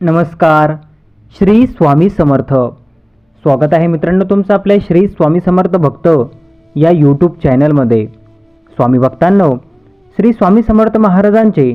नमस्कार श्री स्वामी समर्थ. स्वागत आहे मित्रांनो तुमचं आपल्या श्री स्वामी समर्थ भक्त या यूट्यूब चॅनलमध्ये स्वामी भक्तांनो श्री स्वामी समर्थ महाराजांचे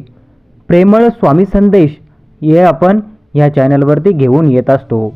प्रेमळ स्वामी संदेश हे आपण या चॅनलवरती घेऊन येत असतो.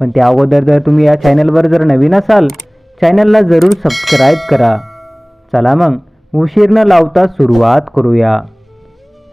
पण त्या अगोदर जर तुम्ही या चॅनलवर जर नवीन असाल चॅनलला जरूर सबस्क्राईब करा. चला मग उशीर न लावता सुरुवात करूया.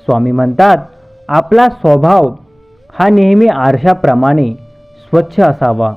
स्वामी म्हणतात आपला स्वभाव हा नेहमी आरशाप्रमाणे स्वच्छ असावा.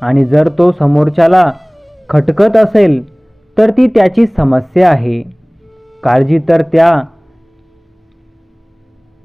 आणि जर तो समोरच्याला खटकत असेल तर ती त्याची समस्या आहे. काळजी तर त्या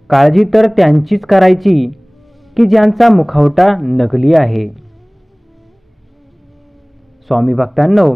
काळजी तर त्यांचीच करायची की ज्यांचा मुखवटा नकली आहे. स्वामी भक्तांनो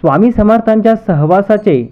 स्वामी समर्थांच्या सहवासाचे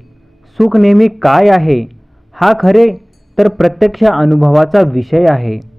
सुख नेहमी काय आहे हा खरे तर प्रत्यक्ष अनुभवाचा विषय आहे.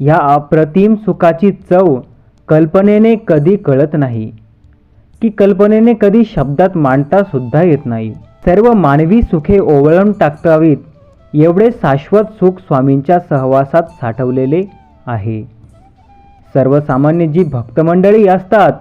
या अप्रतिम सुखाची चव कल्पनेने कधी कळत नाही. की कल्पनेने कधी शब्दात मांडता सुद्धा येत नाही. सर्व मानवी सुखे ओवळून टाकावीत एवढे शाश्वत सुख स्वामींच्या सहवासात साठवलेले आहे. सर्वसामान्य जी भक्तमंडळी असतात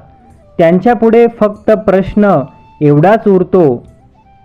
त्यांच्यापुढे फक्त प्रश्न एवढाच उरतो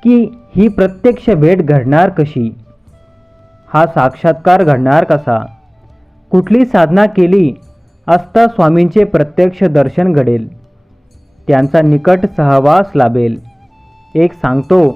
की ही प्रत्यक्ष भेट घडणार कशी? हा साक्षात्कार घडणार कसा? कुठली साधना केली असता स्वामींचे प्रत्यक्ष दर्शन घडेल. त्यांचा निकट सहवास लाभेल. एक सांगतो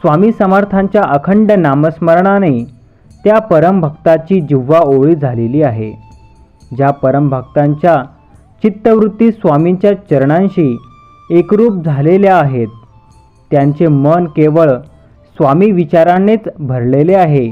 स्वामी समर्थांच्या अखंड नामस्मरणाने त्या परमभक्ताची जिव्हा ओळी झालेली आहे. ज्या परमभक्तांच्या चित्तवृत्ती स्वामींच्या चरणांशी एकरूप झालेल्या आहेत त्यांचे मन केवळ स्वामी विचारानेच भरलेले आहे.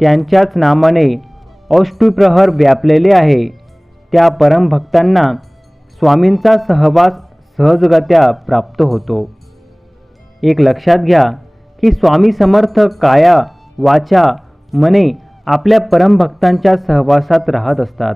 त्यांच्याच नामाने औष्टुप्रहर व्यापलेले आहे. त्या परमभक्तांना स्वामींचा सहवास सहजगत्या प्राप्त होतो. एक लक्षात घ्या की स्वामी समर्थ काया वाचा मने आपल्या परमभक्तांच्या सहवासात राहत असतात.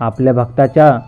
आपल्या भक्ताच्या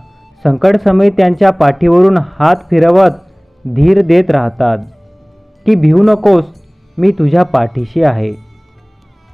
संकटसमयी त्यांच्या पाठीवरून हात फिरवत धीर देत राहतात की भिवू नकोस मी तुझ्या पाठीशी आहे.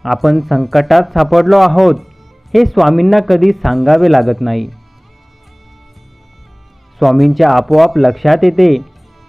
आपण संकटात सापडलो आहोत हे स्वामींना कधी सांगावे लागत नाही. स्वामींच्या आपोआप लक्षात येते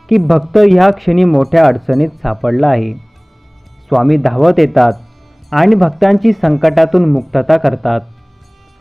की भक्त ह्या क्षणी मोठ्या अडचणीत सापडला आहे. स्वामी धावत येतात आणि भक्तांची संकटातून मुक्तता करतात.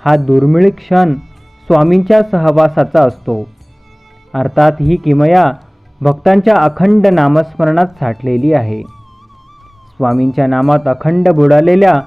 हा दुर्मिळ क्षण स्वामींच्या सहवासाचा असतो. अर्थात ही किमया भक्तांच्या अखंड नामस्मरणात साठलेली आहे. स्वामींच्या नामात अखंड बुडालेल्या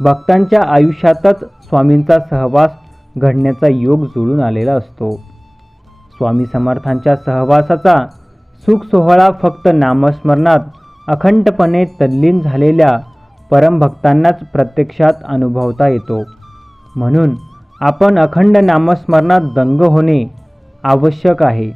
भक्तांच्या आयुष्यातच स्वामींचा सहवास घडण्याचा योग जुळून आलेला असतो. स्वामी समर्थांच्या सहवासाचा सुख सोहळा फक्त नामस्मरणात अखंडपणे तल्लीन झालेल्या परमभक्तांनाच प्रत्यक्षात अनुभवता येतो. म्हणून आपण अखंड नामस्मरणात दंग होणे आवश्यक आहे.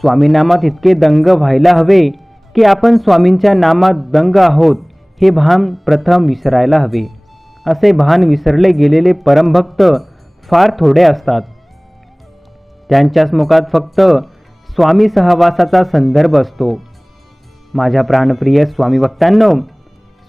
स्वामीनामात इतके दंग व्हायला हवे की आपण स्वामींच्या नामात दंग आहोत हे भान प्रथम विसरायला हवे. असे भान विसरले गेलेले परमभक्त फार थोडे असतात. त्यांच्याच मुखात फक्त स्वामी सहवासाचा संदर्भ असतो. माझ्या प्राणप्रिय स्वामी भक्तांनो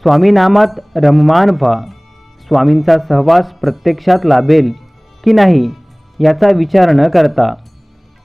स्वामी नामात रममान व्हा. स्वामींचा सहवास प्रत्यक्षात लाभेल की नाही याचा विचार न करता.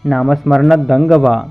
नामस्मरणात दंग व्हा.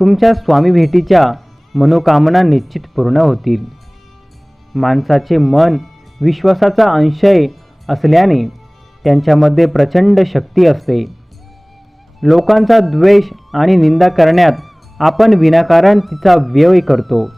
तुमच्या स्वामी भेटीच्या मनोकामना निश्चित पूर्ण होतील. माणसाचे मन विश्वासाचा अंशय असल्याने त्यांच्यामध्ये प्रचंड शक्ती असते. लोकांचा द्वेष आणि निंदा करण्यात आपण विनाकारण तिचा व्यय करतो.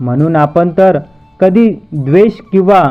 म्हणून आपण तर कधी द्वेष किंवा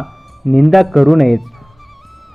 निंदा करू नयेच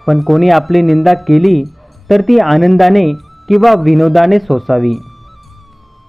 पण कोणी आपली निंदा केली तर ती आनंदाने किंवा विनोदाने सोसावी.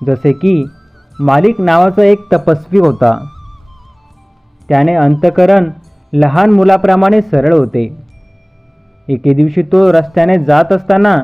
जसे की मालिक नावाचा एक तपस्वी होता. त्याने अंतकरण लहान मुलाप्रमाणे सरळ होते. एके दिवशी तो रस्त्याने जात असताना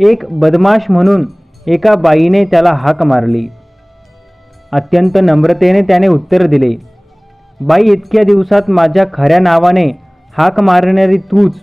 एक बदमाश म्हणून एका बाईने त्याला हाक मारली. अत्यंत नम्रतेने त्याने उत्तर दिले बाई इतक्या दिवसात माझ्या खऱ्या नावाने हाक मारणारी तूच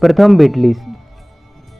प्रथम भेटलीस.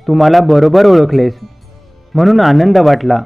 तू मला बरोबर ओळखलेस. म्हणून आनंद वाटला.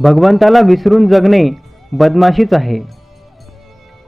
भगवंताला विसरून जगणे बदमाशीच आहे.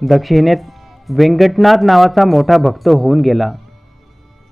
दक्षिणेत व्यंकटनाथ नावाचा मोठा भक्त होऊन गेला.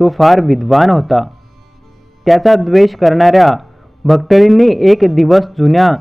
तो फार विद्वान होता. त्याचा द्वेष करणाऱ्या भक्तळींनी एक दिवस जुन्या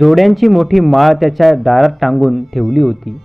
जोड्यांची मोठी माळ त्याच्या दारात टांगून ठेवली होती.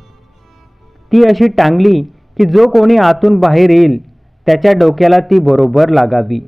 ती अशी टांगली की जो कोणी आतून बाहेर येईल त्याच्या डोक्याला ती बरोबर लागावी.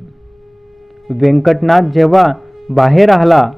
व्यंकटनाथ जेव्हा बाहेर आला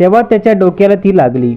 तेव्हा त्याच्या डोक्याला ती लागली.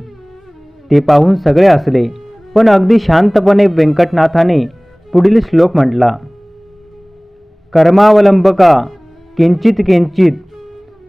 ते पाहून सगळे हसले पण अगदी शांतपणे व्यंकटनाथाने पुढील श्लोक म्हटला कर्मावलंबका किंचित किंचित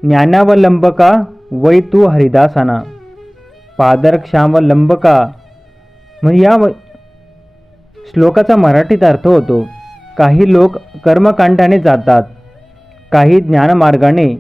ज्ञानावलंबका वै तू हरिदासाना पादरक्षावलंबका. म्हणजे या श्लोकाचा मराठीत अर्थ होतो काही लोक कर्मकांडाने जातात काही ज्ञानमार्गाने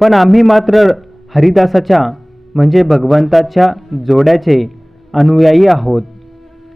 पण आम्ही मात्र हरिदासाच्या म्हणजे भगवंताच्या जोड्याचे अनुयायी आहोत.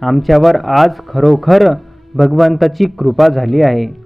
आमच्यावर आज खरोखर भगवंताची कृपा झाली आहे.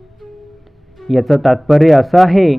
याचं तात्पर्य असं आहे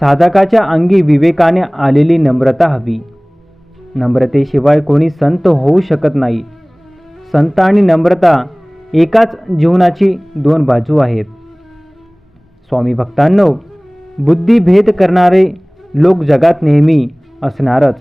साधकाच्या अंगी विवेकाने आलेली नम्रता हवी. नम्रतेशिवाय कोणी संत होऊ शकत नाही. संत आणि नम्रता एकाच जीवनाची दोन बाजू आहेत. स्वामी भक्तांनो बुद्धिभेद करणारे लोक जगात नेहमी असणारच.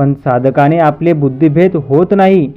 पण साधकाने आपले बुद्धिभेद होत नाही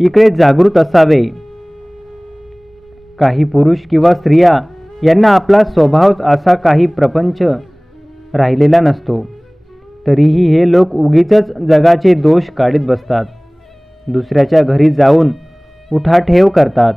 इकडे जागृत असावे. काही पुरुष किंवा स्त्रिया यांना आपला स्वभावच असा काही प्रपंच राहिलेला नसतो. तरीही हे लोक उगीच जगाचे दोष काढीत बसतात. दुसऱ्याच्या घरी जाऊन उठाठेव करतात.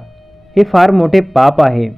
हे फार मोठे पाप आहे.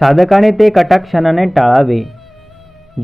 साधकाने ते कटाक्षणाने टाळावे.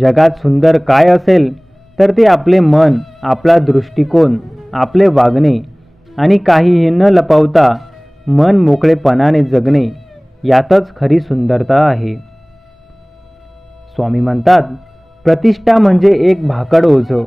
जगात सुंदर काय असेल तर ते आपले मन आपला दृष्टिकोन आपले वागणे आणि काहीही न लपवता मन मोकळेपणाने जगणे यातच खरी सुंदरता आहे. स्वामी म्हणतात प्रतिष्ठा म्हणजे एक भाकड ओझं.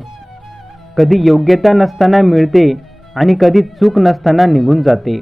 कधी योग्यता नसताना मिळते आणि कधी चूक नसताना निघून जाते.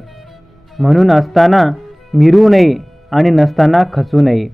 म्हणून असताना मिरू नये आणि नसताना खचू नये.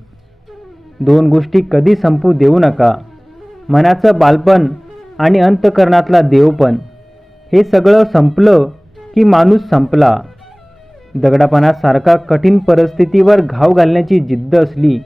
दोन गोष्टी कधी संपू देऊ नका. मनाचं बालपण आणि अंतकरणातला देवपण हे सगळं संपलं की माणूस संपला. दगडापणासारखा कठीण परिस्थितीवर घाव घालण्याची जिद्द असली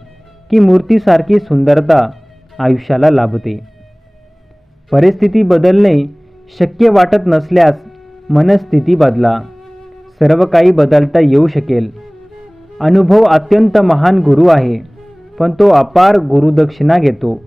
की मूर्तीसारखी सुंदरता आयुष्याला लाभते. परिस्थिती बदलणे शक्य वाटत नसल्यास मनस्थिती बदला. सर्व काही बदलता येऊ शकेल. अनुभव अत्यंत महान गुरु आहे पण तो अपार गुरुदक्षिणा घेतो.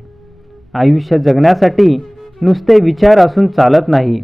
आयुष्य जगण्यासाठी नुसते विचार असून चालत नाही.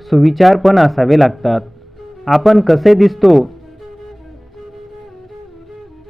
सुविचार पण असावे लागतात. आपण कसे दिसतो?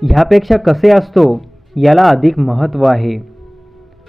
ह्यापेक्षा कसे असतो? याला अधिक महत्त्व आहे.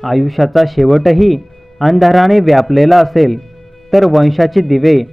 आयुष्याचा शेवटही अंधाराने व्यापलेला असेल तर वंशाचे दिवे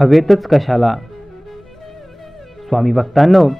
हवेतच कशाला? स्वामी भक्तांनो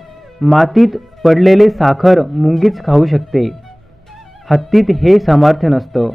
मातीत पडलेले साखर मुंगीच खाऊ शकते. हत्तीत हे सामर्थ्य नसतं.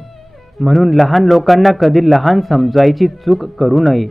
म्हणून लहान लोकांना कधी लहान समजायची चूक करू नये.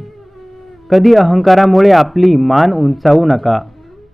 कधी अहंकारामुळे आपली मान उंचावू नका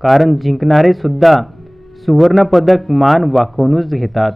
कारण जिंकणारे सुद्धा सुवर्णपदक मान वाकवूनच घेतात.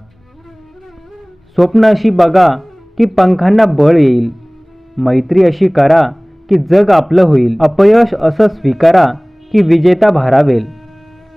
स्वप्न अशी बघा की पंखांना बळ येईल. मैत्री अशी करा की जग आपलं होईल. अपयश असं स्वीकारा की विजेता भारावेल.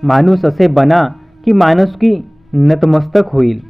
माणूस असे बना की माणुसकी नतमस्तक होईल.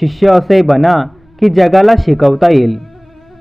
शिष्य असे बना की जगाला शिकवता येईल.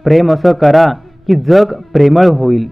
प्रेम असं करा की जग प्रेमळ होईल.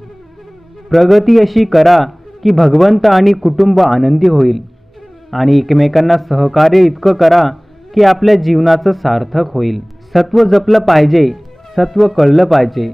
प्रगती अशी करा की भगवंत आणि कुटुंब आनंदी होईल. आणि एकमेकांना सहकार्य इतकं करा की आपल्या जीवनाचं सार्थक होईल. सत्व जपलं पाहिजे सत्व कळलं पाहिजे.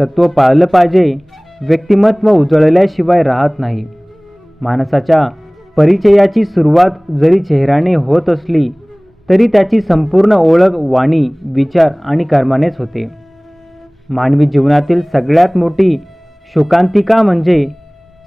तत्व पाळलं पाहिजे व्यक्तिमत्व उजळल्याशिवाय राहत नाही. माणसाच्या परिचयाची सुरुवात जरी चेहऱ्याने होत असली तरी त्याची संपूर्ण ओळख वाणी विचार आणि कर्मानेच होते. मानवी जीवनातील सगळ्यात मोठी शोकांतिका म्हणजे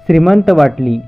श्रीमंत वाटली.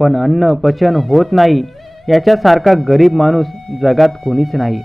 पण अन्न पचन होत नाही याच्यासारखा गरीब माणूस जगात कोणीच नाही.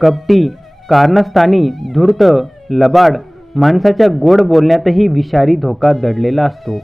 कपटी कारणास्थानी धूर्त लबाड माणसाच्या गोड बोलण्यातही विषारी धोका दडलेला असतो.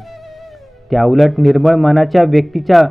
त्याउलट निर्मळ मनाच्या व्यक्तीच्या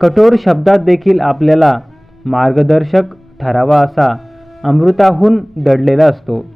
कठोर शब्दात देखील आपल्याला मार्गदर्शक ठरावा असा अमृताहून दडलेला असतो.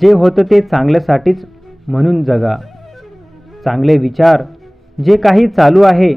जे होतं ते चांगल्यासाठीच म्हणून जगा. चांगले विचार जे काही चालू आहे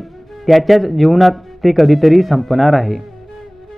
त्याच्याच जीवनात ते कधीतरी संपणार आहे.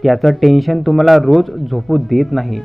त्याचं टेन्शन तुम्हाला रोज झोपू देत नाही.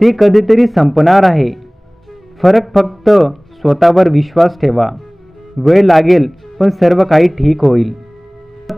ते कधीतरी संपणार आहे. फरक फक्त स्वतःवर विश्वास ठेवा. वेळ लागेल पण सर्व काही ठीक होईल.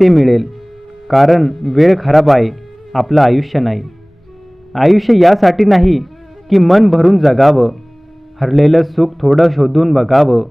ते मिळेल. कारण वेळ खराब आहे आपलं आयुष्य नाही. आयुष्य यासाठी नाही की मन भरून जगावं हरलेलं सुख थोडं शोधून बघावं.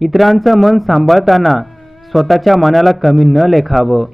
इतरांचं मन सांभाळताना स्वतःच्या मनाला कमी न लेखावं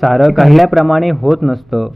सारं काढल्याप्रमाणे होत नसतं.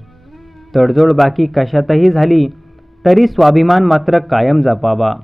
तडजोड बाकी कशातही झाली तरी स्वाभिमान मात्र कायम जपावा.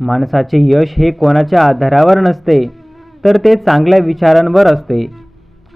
माणसाचे यश हे कोणाच्या आधारावर नसते तर ते चांगल्या विचारांवर असते.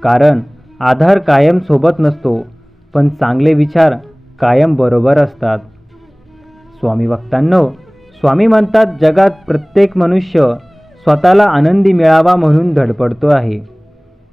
कारण आधार कायम सोबत नसतो पण चांगले विचार कायम बरोबर असतात. स्वामी वक्तांनो स्वामी म्हणतात जगात प्रत्येक मनुष्य स्वतःला आनंदी मिळावा म्हणून धडपडतो आहे.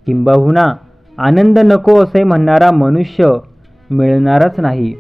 किंबहुना आनंद नको असे म्हणणारा मनुष्य मिळणारच नाही.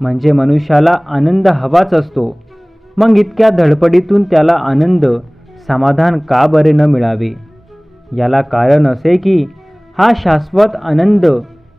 म्हणजे मनुष्याला आनंद हवाच असतो. मग इतक्या धडपडीतून त्याला आनंद समाधान का बरे न मिळावे? याला कारण असे की हा शाश्वत आनंद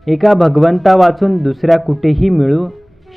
एका भगवंता वाचून दुसऱ्या कुठेही मिळू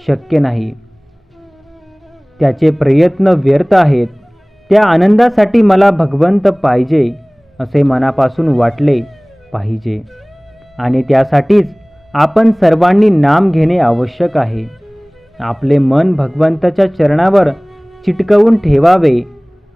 शक्य नाही. त्याचे प्रयत्न व्यर्थ आहेत. त्या आनंदासाठी मला भगवंत पाहिजे असे मनापासून वाटले पाहिजे. आणि त्यासाठीच आपण सर्वांनी नाम घेणे आवश्यक आहे. आपले मन भगवंताच्या चरणावर चिटकवून ठेवावे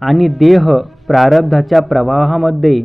आणि देह प्रारब्धाच्या प्रवाहामध्ये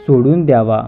सोडून द्यावा.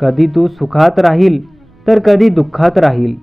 कधी तू सुखात राहील तर कधी दुःखात राहील.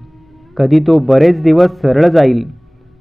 कधी तो बरेच दिवस सरळ जाईल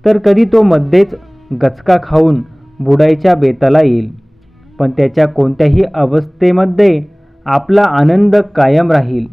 तर कधी तो मध्येच गचका खाऊन बुडायच्या बेताला येईल. पण त्याच्या कोणत्याही अवस्थेमध्ये आपला आनंद कायम राहील.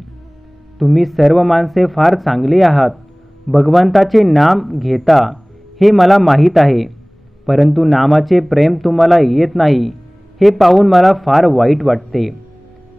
तुम्ही सर्व माणसे फार चांगली आहात. भगवंताचे नाम घेता हे मला माहीत आहे. परंतु नामाचे प्रेम तुम्हाला येत नाही हे पाहून मला फार वाईट वाटते.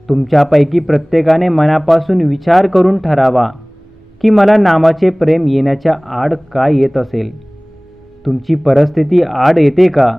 तुमच्यापैकी प्रत्येकाने मनापासून विचार करून ठरावा की मला नामाचे प्रेम येण्याच्या आड काय येत असेल? तुमची परिस्थिती आड येते का?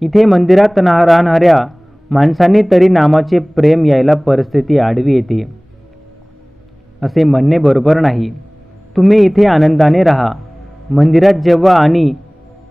इथे मंदिरात ना- राहणाऱ्या माणसांनी तरी नामाचे प्रेम यायला परिस्थिती आडवी येते. असे म्हणणे बरोबर नाही. तुम्ही इथे आनंदाने राहा. मंदिरात जेव्हा आणि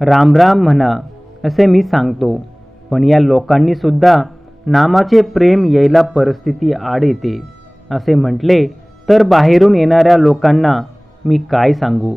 रामराम म्हणा असे मी सांगतो. पण या लोकांनीसुद्धा नामाचे प्रेम यायला परिस्थिती आड येते असे म्हटले तर बाहेरून येणाऱ्या लोकांना मी काय सांगू?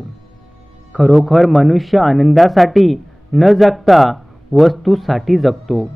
खरोखर मनुष्य आनंदासाठी न जगता वस्तूसाठी जगतो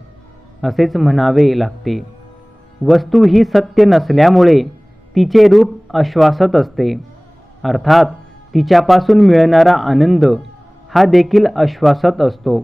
असेच म्हणावे लागते. वस्तू ही सत्य नसल्यामुळे तिचे रूप आश्वासत असते. अर्थात तिच्यापासून मिळणारा आनंद हा देखील आश्वासत असतो.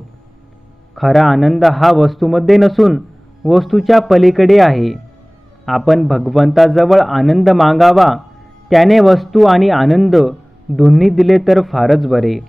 खरा आनंद हा वस्तूमध्ये नसून वस्तूच्या पलीकडे आहे. आपण भगवंताजवळ आनंद मागावा त्याने वस्तू आणि आनंद दोन्ही दिले तर फारच बरे.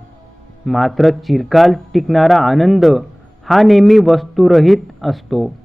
मात्र चिरकाल टिकणारा आनंद हा नेहमी वस्तुरहित असतो.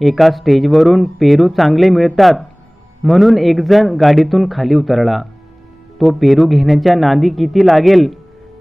एका स्टेजवरून पेरू चांगले मिळतात म्हणून एकजण गाडीतून खाली उतरला. तो पेरू घेण्याच्या नादी किती लागेल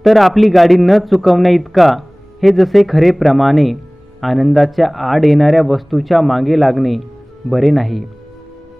तर आपली गाडी न चुकवण्या इतका हे जसे खरे प्रमाणे. आनंदाच्या आड येणाऱ्या वस्तूच्या मागे लागणे बरे नाही.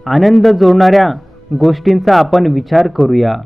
आनंद जोडणाऱ्या गोष्टींचा आपण विचार करूया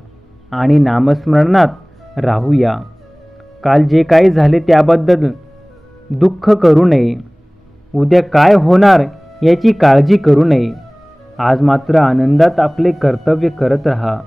आणि नामस्मरणात राहूया. काल जे काही झाले त्याबद्दल दुःख करू नये. उद्या काय होणार याची काळजी करू नये. आज मात्र आनंदात आपले कर्तव्य करत राहा.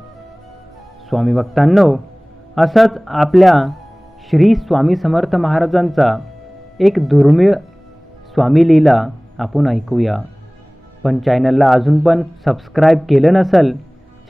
स्वामी भक्तांनो असाच आपल्या श्री स्वामी समर्थ महाराजांचा एक दुर्मिळ स्वामी लीला आपण ऐकूया. पण चॅनलला अजून पण सबस्क्राईब केलं नसेल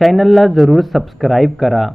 चॅनलला जरूर सबस्क्राईब करा.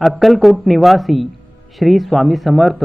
अक्कलकोट निवासी श्री स्वामी समर्थ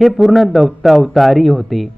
हे पूर्ण दत्तावतारी होते.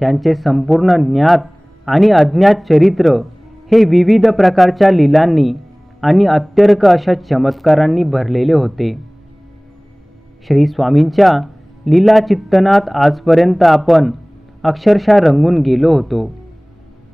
त्यांचे संपूर्ण ज्ञात आणि अज्ञात चरित्र हे विविध प्रकारच्या लीलांनी आणि अत्यर्क अशा चमत्कारांनी भरलेले होते. श्री स्वामींच्या लीला चित्तनात आजपर्यंत आपण अक्षरशः रंगून गेलो होतो.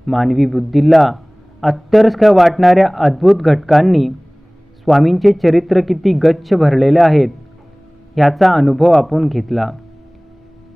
मानवी बुद्धीला अत्यर्स्क वाटणाऱ्या अद्भुत घटकांनी स्वामींचे चरित्र किती गच्छ भरलेले आहेत ह्याचा अनुभव आपण घेतला.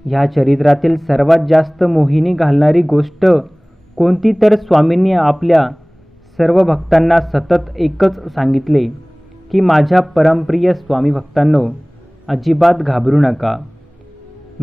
ह्या चरित्रातील सर्वात जास्त मोहिनी घालणारी गोष्ट कोणती तर स्वामींनी आपल्या सर्व भक्तांना सतत एकच सांगितले की माझ्या परमप्रिय स्वामी भक्तांनो अजिबात घाबरू नका.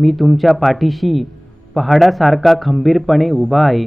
मी तुमच्या पाठीशी पहाडासारखा खंबीरपणे उभा आहे.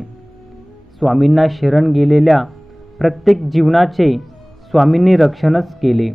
स्वामींना शरण गेलेल्या प्रत्येक जीवनाचे स्वामींनी रक्षणच केले.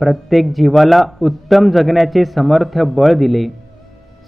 प्रत्येक जीवाला उत्तम जगण्याचे समर्थ बळ दिले.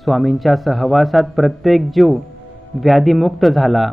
स्वामींच्या सहवासात प्रत्येक जीव व्याधीमुक्त झाला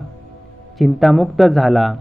चिंतामुक्त झाला.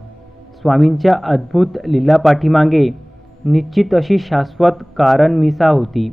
स्वामींच्या अद्भुत लीलापाठीमागे निश्चित अशी शाश्वत कारणमिसा होती.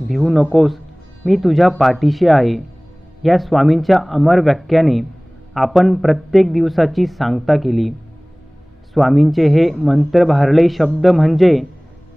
भिवू नकोस मी तुझ्या पाठीशी आहे. या स्वामींच्या अमर व्याख्याने आपण प्रत्येक दिवसाची सांगता केली. स्वामींचे हे मंत्र भारले शब्द म्हणजे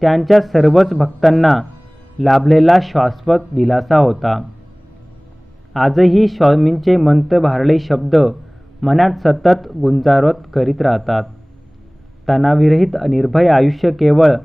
त्यांच्या सर्वच भक्तांना लाभलेला शाश्वत दिलासा होता. आजही स्वामींचे मंत्र भारले शब्द मनात सतत गुंजारत करीत राहतात. तणाविरहित निर्भय आयुष्य केवळ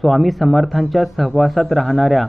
स्वामी समर्थांच्या सहवासात राहणाऱ्या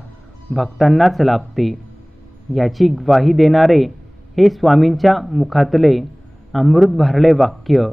भक्तांनाच लाभते. याची ग्वाही देणारे हे स्वामींच्या मुखातले अमृत भरले वाक्य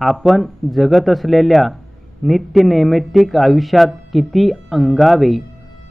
आपण जगत असलेल्या नित्यनैमित्तिक आयुष्यात किती अंगावे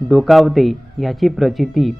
डोकावते याची प्रचिती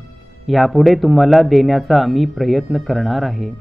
यापुढे तुम्हाला देण्याचा मी प्रयत्न करणार आहे.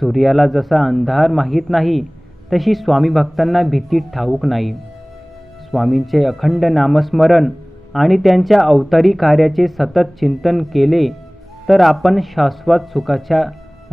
सूर्याला जसा अंधार माहीत नाही तशी स्वामी भक्तांना भीती ठाऊक नाही. स्वामींचे अखंड नामस्मरण आणि त्यांच्या अवतारी कार्याचे सतत चिंतन केले तर आपण शाश्वत सुखाच्या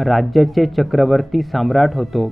राज्याचे चक्रवर्ती सम्राट होतो.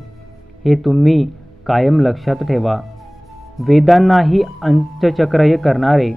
हे तुम्ही कायम लक्षात ठेवा. वेदांनाही अंत्यचक्रय करणारे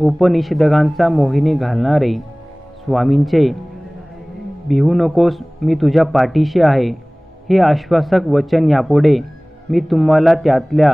उपनिषदकांचा मोहिनी घालणारे स्वामींचे भिवू नकोस मी तुझ्या पाठीशी आहे. हे आश्वासक वचन यापुढे मी तुम्हाला त्यातल्या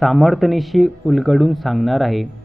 सामर्थ्यनिशी उलगडून सांगणार आहे.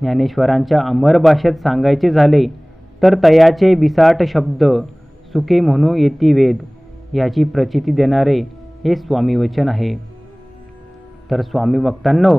ज्ञानेश्वरांच्या अमर भाषेत सांगायचे झाले तर तयाचे बिसाट शब्द सुके म्हणू येती वेद याची प्रचिती देणारे हे स्वामीवचन आहे. तर स्वामी भक्तांनो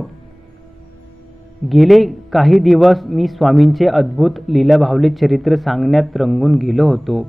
गेले काही दिवस मी स्वामींचे अद्भुत लीलाभावले चरित्र सांगण्यात रंगून गेलो होतो.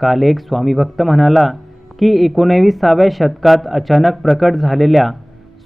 काल एक स्वामी भक्त म्हणाला की एकोणावीसाव्या शतकात अचानक प्रकट झालेल्या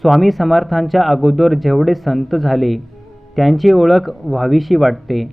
स्वामी समर्थांच्या अगोदर जेवढे संत झाले त्यांची ओळख व्हावीशी वाटते.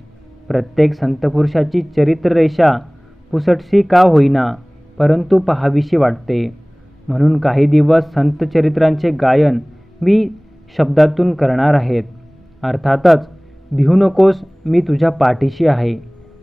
प्रत्येक संतपुरुषाची चरित्ररेषा पुसटशी का होईना परंतु पहावीशी वाटते. म्हणून काही दिवस संत चरित्रांचे गायन मी शब्दातून करणार आहेत. अर्थातच भिवू नकोस मी तुझ्या पाठीशी आहे.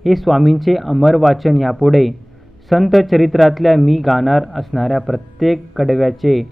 हे स्वामींचे अमर वाचन यापुढे संत चरित्रातल्या मी गाणार असणाऱ्या प्रत्येक कडव्याचे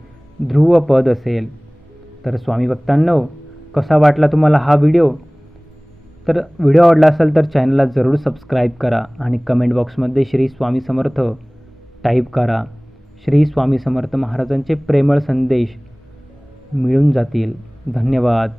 ध्रुवपद असेल. तर स्वामी भक्तांनो कसा वाटला तुम्हाला हा व्हिडिओ? तर व्हिडिओ आवडला असेल तर चॅनलला जरूर सबस्क्राईब करा आणि कमेंट बॉक्समध्ये श्री स्वामी समर्थ टाईप करा. श्री स्वामी समर्थ महाराजांचे प्रेमळ संदेश मिळून जातील. धन्यवाद.